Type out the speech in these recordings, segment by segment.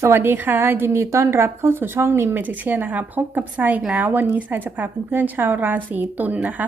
สวัสดีค่ะ ยินดีต้อนรับเข้าสู่ช่องนิมเมจิเชียนะคะ พบกับไซอีกแล้ว วันนี้ไซจะพาเพื่อนๆชาวราศีตุลนนะคะ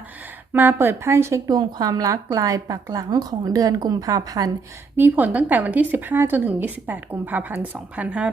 มาเปิดไพ่เช็คดวงความรักลายปักหลังของเดือนกุมภาพันธ์ มีผลตั้งแต่วันที่ 15 จนถึง 28 กุมภาพันธ์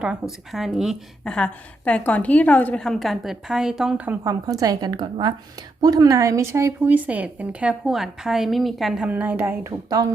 2565 นี้นะคะ แต่ก่อนที่เราจะไปทำการเปิดไพ่ต้องทำความเข้าใจกันก่อนว่า ผู้ทำนายไม่ใช่ผู้วิเศษ เป็นแค่ผู้อ่านไพ่ไม่มีการทำนายใดถูกต้อง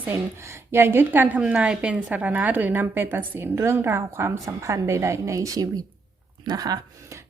100%อย่ายึดการทำนายเป็นสาระหรือนำไปตัดสินเรื่องราวความสัมพันธ์ใด ๆ ในชีวิตนะคะ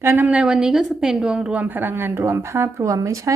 การทำนายวันนี้ก็จะเป็นดวงรวมพลังงานรวมภาพรวมไม่ใช่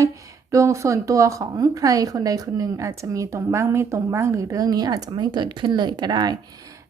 ดวงส่วนตัวของใครคนใดคนหนึ่งอาจจะมีตรงบ้างไม่ตรงบ้างหรือเรื่องนี้อาจจะไม่เกิดขึ้นเลยก็ได้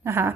นะคะ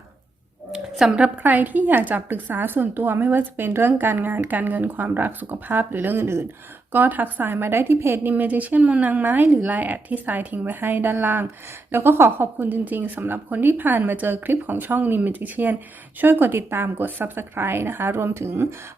สำหรับใครที่อยากจะปรึกษาส่วนตัวไม่ว่าจะเป็นเรื่องการงานการเงินความรักสุขภาพหรือเรื่องอื่นๆ ก็ทักสายมาได้ที่เพจ n i m a g i c i a n มนนางไม้หรือ Line แอดที่สายทิ้งไว้ให้ด้านล่าง แล้วก็ขอขอบคุณจริงๆสำหรับคนที่ผ่านมาเจอคลิปของช่อง n i m a g i c i a n ช่วยกดติดตามกด Subscribe นะคะ รวมถึง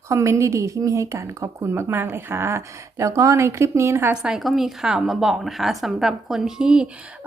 คอมเมนต์ดีๆ ที่มีให้กันขอบคุณมากๆเลยค่ะ แล้วก็ในคลิปนี้นะคะไซก็มีข่าวมาบอกนะคะสำหรับคนที่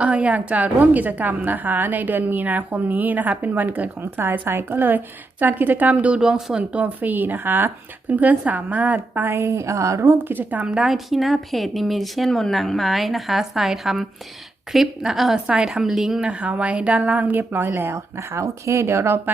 อออยากจะร่วมกิจกรรมนะคะ ในเดือนมีนาคมนี้นะคะ เป็นวันเกิดของไซไซก็เลยจัดกิจกรรมดูดวงส่วนตัวฟรีนะคะ เพื่อนๆสามารถไปร่วมกิจกรรมได้ที่หน้าเพจนิมิเชียนมนนางไม้นะคะทรายทำคลิปนะเออทรายทำลิงก์นะคะ ไว้ด้านล่างเรียบร้อยแล้วนะคะ โอเค เดี๋ยวเราไป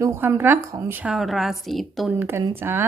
ดูความรักของชาวราศีตุลกันจ้า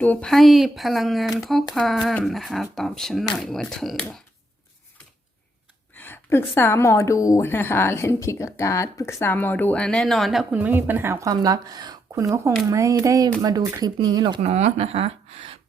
ดูไพ่พลังงานข้อความนะคะ ตอบฉันหน่อยว่าเธอ ปรึกษาหมอดูนะคะ เล่นพิกอากาศปรึกษาหมอดูอะแน่นอน ถ้าคุณไม่มีปัญหาความรัก คุณก็คงไม่ได้มาดูคลิปนี้หรอกเนาะนะคะ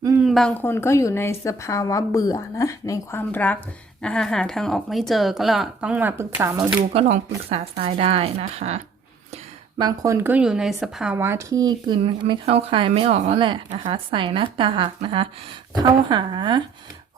อืมบางคนก็อยู่ในสภาวะเบื่อนะ ในความรักนะคะหาทางออกไม่เจอก็ต้องมาปรึกษามอดูก็ลองปรึกษาทรายได้นะคะ บางคนก็อยู่ในสภาวะที่กลืนไม่เข้าคายไม่ออกแล้วแหละนะคะ ใส่หน้ากากนะคะ เข้าหา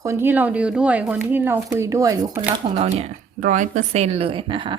คนที่เราดิวด้วย คนที่เราคุยด้วยหรือคนรักของเราเนี่ยร้อยเปอร์เซ็นเลยนะคะ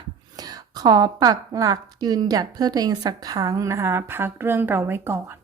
ขอปักหลักยืนหยัดเพื่อตัวเองสักครั้งนะคะ พักเรื่องเราไว้ก่อน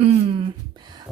อืม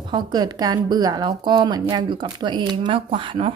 พอเกิดการเบื่อเราก็เหมือนอยากอยู่กับตัวเองมากกว่าเนาะ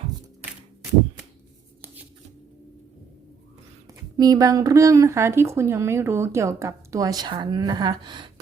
มีบางเรื่องนะคะที่คุณยังไม่รู้เกี่ยวกับตัวฉันนะคะ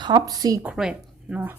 top secret เนาะ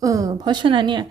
เออเพราะฉะนั้นเนี่ย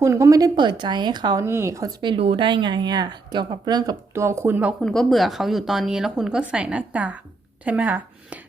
คุณก็ไม่ได้เปิดใจให้เขานี่เขาจะไปรู้ได้ไงอะ่ะ เกี่ยวกับเรื่องกับตัวคุณ เพราะคุณก็เบื่อเขาอยู่ตอนนี้ แล้วคุณก็ใส่หน้ากาก ช่ไหมคะ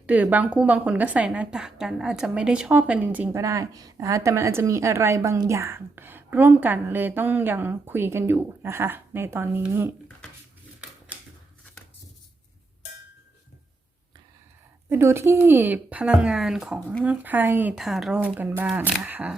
หรือบางคู่บางคนก็ใส่หน้ากากกัน อาจจะไม่ได้ชอบกันจริง ๆ ก็ได้นะคะแต่มันอาจจะมีอะไรบางอย่าง ร่วมกันเลยต้องยังคุยกันอยู่นะคะ ในตอนนี้ ไปดูที่พลังงานของไพ่ทาโร่กันบ้างนะคะ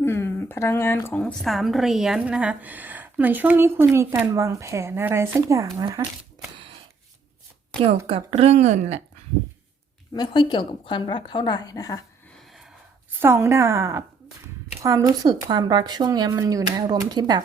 อืมพลังงานของสามเหรียญนนะคะเหมือนช่วงนี้คุณมีการวางแผนอะไรสักอย่างนะคะ เกี่ยวกับเรื่องเงินแหละ ไม่ค่อยเกี่ยวกับความรักเท่าไหร่นะคะสองดาบ ความรู้สึกความรักช่วงนี้มันอยู่ในอารมณ์ที่แบบ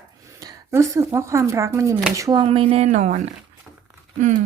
รู้สึกว่าความรักมันอยู่ในช่วงไม่แน่นอนอะอืม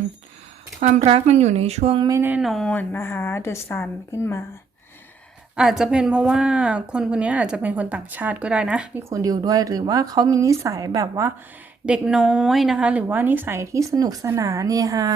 ความรักมันอยู่ในช่วงไม่แน่นอนนะคะ The Sun ขึ้นมา อาจจะเป็นเพราะว่าคนคนนี้อาจจะเป็นคนต่างชาติก็ได้นะที่คุณดิวด้วยหรือว่าเขามีนิสัยแบบว่า เด็กน้อยนะคะ หรือว่านิสัยที่สนุกสนานเนี่ยค่ะ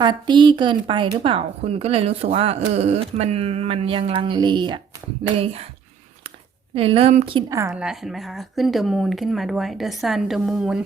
ปาร์ตี้เกินไปหรือเปล่า คุณก็เลยรู้สึกว่า เออ มันมันยังลังเลอะเลยเลยเริ่มคิดอ่านล้วเห็นไหมคะ ขึ้น The Moon ขึ้นมาด้วย The Sun The Moon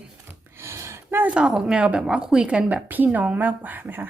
น่าจะออกแนวแบบว่าคุยกันแบบพี่น้องมากกว่าไหมคะ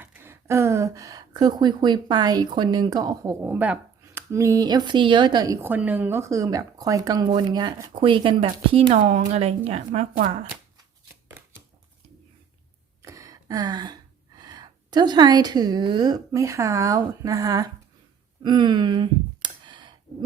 เออ คือคุยคุยไปคนนึงก็โอ้โหแบบมี FC เยอะแต่อีกคนนึงก็คือแบบคอยกังวลเงี้ย คุยกันแบบพี่น้องอะไรเงี้ยมากกว่า อ่า เจ้าชายถือไม่เท้านะคะ อืม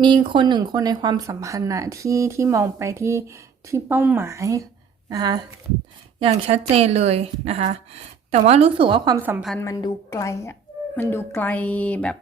มีคนหนึ่งคนในความสัมพันธ์อะที่ที่มองไปที่ที่เป้าหมายนะคะ อย่างชัดเจนเลยนะคะ แต่ว่ารู้สึกว่าความสัมพันธ์มันดูไกลอะ่ะ มันดูไกลแบบ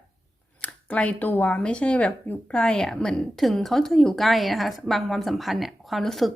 ไกลตัวไม่ใช่แบบอยู่ใกล้อะ่ะ เหมือนถึงเขาจะอยู่ใกล้นะคะ บางความสัมพันธ์เนี่ยความรู้สึก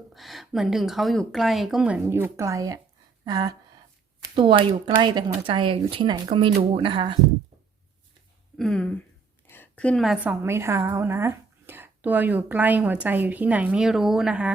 เหมือนถึงเขาอยู่ใกล้ก็เหมือนอยู่ไกลอะ่ะนะคะ ตัวอยู่ใกล้แต่หัวใจอยู่ที่ไหนก็ไม่รู้นะคะ อืม ขึ้นมาสองไม้เท้านะ ตัวอยู่ใกล้หัวใจอยู่ที่ไหนไม่รู้นะคะ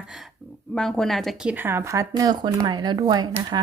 บางคนอาจจะคิดหาพาร์ทเนอร์คนใหม่แล้วด้วยนะคะ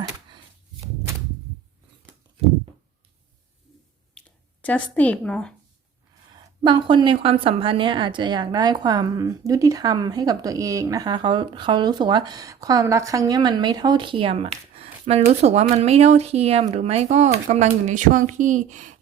justice เนาะบางคนในความสัมพันธ์เนี้ยอาจจะอยากได้ความยุติธรรมให้กับตัวเองนะคะ เขาเขารู้สึกว่าความรักครั้งนี้มันไม่เท่าเทียมอะ่ะ มันรู้สึกว่ามันไม่เท่าเทียม หรือไม่ก็กำลังอยู่ในช่วงที่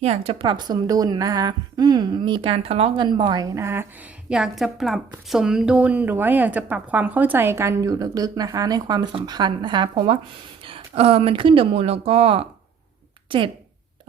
อยากจะปรับสมดุลนะคะอืมมีการทะเลาะกันบ่อยนะคะอยากจะปรับสมดุลหรือว่าอยากจะปรับความเข้าใจกันอยู่ลึกๆนะคะ ในความสัมพันธ์นะคะ เพราะว่าเออมันขึ้นเดอะมูลแล้วก็เจ็ด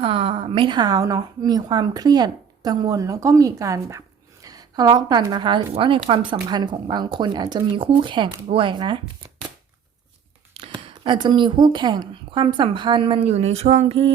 อ่าไม่เท้าเนาะมีความเครียดกังวลแล้วก็มีการแบบทะเลาะกันนะคะ หรือว่าในความสัมพันธ์ของบางคนอาจจะมีคู่แข่งด้วยนะ อาจจะมีคู่แข่งความสัมพันธ์มันอยู่ในช่วงที่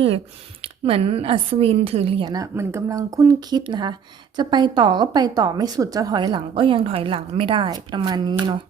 เหมือนอัศวินถือเหรียญอะเหมือนกำลังคุ้นคิดนะคะ จะไปต่อก็ไปต่อไม่สุดจะถอยหลังก็ยังถอยหลังไม่ได้ประมาณนี้เนาะ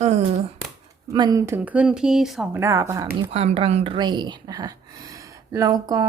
เออมันถึงขึ้นที่สองดาบอะค่ะมีความรังเรนะคะแล้วก็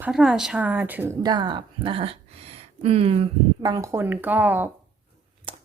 พระราชาถือดาบนะคะอืมบางคนก็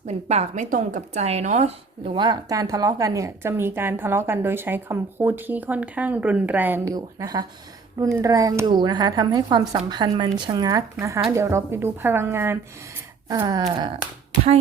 เหมือนปากไม่ตรงกับใจเนาะหรือว่าการทะเลาะกันเนี่ยจะมีการทะเลาะกันโดยใช้คำพูดที่ค่อนข้างรุนแรงอยู่นะคะ รุนแรงอยู่นะคะทำให้ความสัมพันธ์มันชะงักนะคะ เดี๋ยวเราไปดูพลังงานไพ่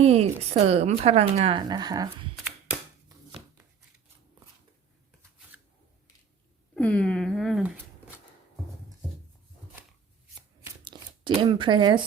เสริมพลังงานนะคะอืม The Empress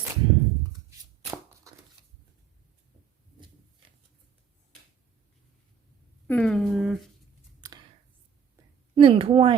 หนึ่งถ้วย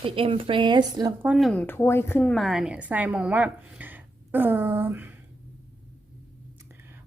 The Empress แล้วก็หนึ่งถ้วยขึ้นมาเนี่ยทรายมองว่า เออ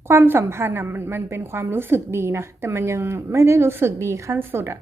ความสัมพันธ์อะมันมันเป็นความรู้สึกดีนะ แต่มันยังไม่ได้รู้สึกดีขั้นสุดอะ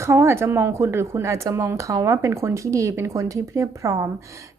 เขาอาจจะมองคุณหรือคุณอาจจะมองเขาว่าเป็นคนที่ดีเป็นคนที่เพียบพร้อม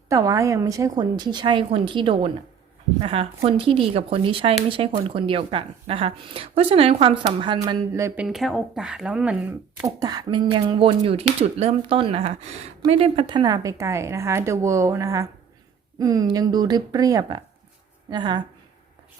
แต่ว่ายังไม่ใช่คนที่ใช่คนที่โดนอะ นะคะ คนที่ดีกับคนที่ใช่ไม่ใช่คนคนเดียวกันนะคะ เพราะฉะนั้นความสัมพันธ์มันเลยเป็นแค่โอกาสแล้วมันโอกาสมันยังวนอยู่ที่จุดเริ่มต้นนะคะ ไม่ได้พัฒนาไปไกลนะคะ the world นะคะ อืมยังดูเรียบเรียบๆอะนะคะ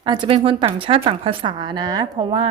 อาจจะเป็นคนต่างชาติต่างภาษานะ เพราะว่า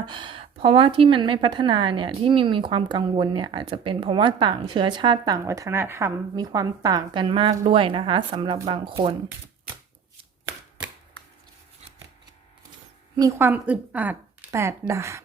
เพราะว่าที่มันไม่พัฒนาเนี่ยที่มีมีความกังวลเนี่ยอาจจะเป็นเพราะว่าต่างเชื้อชาติต่างวัฒนธรรม มีความต่างกันมากด้วยนะคะสำหรับบางคน มีความอึดอัดแปดดาบ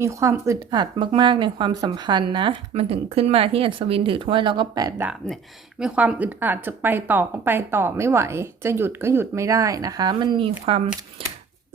มีความอึดอัดมากๆในความสัมพันธ์นะ มันถึงขึ้นมาที่อัศวินถือถ้วยแล้วก็แปดดาบเนี่ย มีความอึดอัดจะไปต่อก็ไปต่อไม่ไหว จะหยุดก็หยุดไม่ได้นะคะ มันมีความ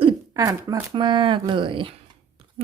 อึดอัดมากๆเลย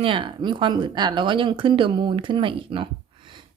เนี่ย มีความอึดอัดแล้วก็ยังขึ้นเดอะมูนขึ้นมาอีกเนาะ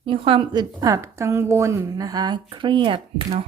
มีความอึดอัดกังวลนะคะ เครียดเนาะ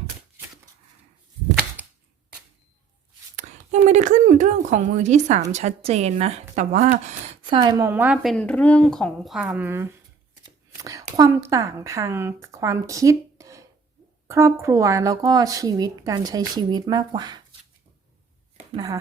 ยังไม่ได้ขึ้นเรื่องของมือที่สามชัดเจนนะ แต่ว่าทรายมองว่าเป็นเรื่องของความ ความต่างทางความคิด ครอบครัวแล้วก็ชีวิตการใช้ชีวิตมากกว่านะคะ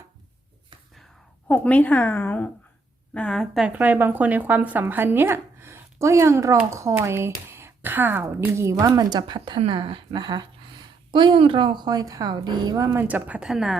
หกไม่เท้านะคะแต่ใครบางคนในความสัมพันธ์เนี้ยก็ยังรอคอยข่าวดีว่ามันจะพัฒนานะคะ ก็ยังรอคอยข่าวดีว่ามันจะพัฒนา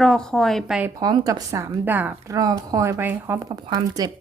รอคอยไปพร้อมกับสามดาบ รอคอยไปพร้อมกับความเจ็บ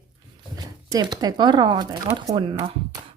เจ็บแต่ก็รอแต่ก็ทนเนาะ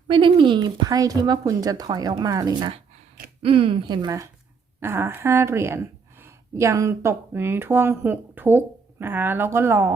ไม่ได้มีไพ่ที่ว่าคุณจะถอยออกมาเลยนะ อืม เห็นไหมนะคะห้าเหรียญยังตกอยู่ในท่วงหุกทุกนะคะแล้วก็รอ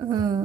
เออ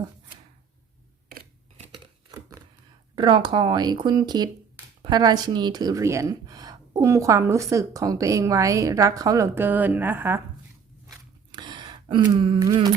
รอคอยคุณคิด พระราชินีถือเหรียญ อุ้มความรู้สึกของตัวเองไว้ รักเขาเหลือเกินนะคะ อืม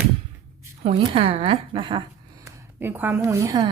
โหยหานะคะ เป็นความโหยหา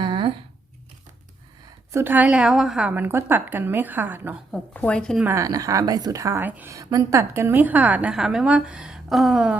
สุดท้ายแล้วอะค่ะ มันก็ตัดกันไม่ขาดเนาะหกถ้วยขึ้นมานะคะ ใบสุดท้าย มันตัดกันไม่ขาดนะคะ ไม่ว่า เออ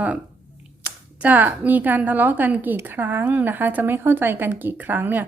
จะมีการทะเลาะกันกี่ครั้งนะคะ จะไม่เข้าใจกันกี่ครั้งเนี่ย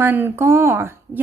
มันก็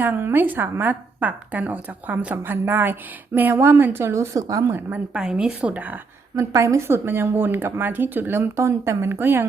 ยังไม่สามารถตัดกันออกจากความสัมพันธ์ได้ แม้ว่ามันจะรู้สึกว่าเหมือนมันไปไม่สุดอะค่ะมันไปไม่สุดมันยังวนกลับมาที่จุดเริ่มต้น แต่มันก็ยัง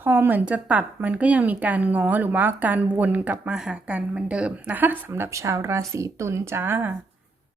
พอเหมือนจะตัดมันก็ยังมีการง้อหรือว่าการวนกลับมาหากันเหมือนเดิมนะคะสำหรับชาวราศีตุลจ้า